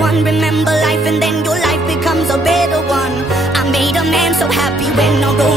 one. Remember life, and then your life becomes a better one. I made a man so happy when I wrote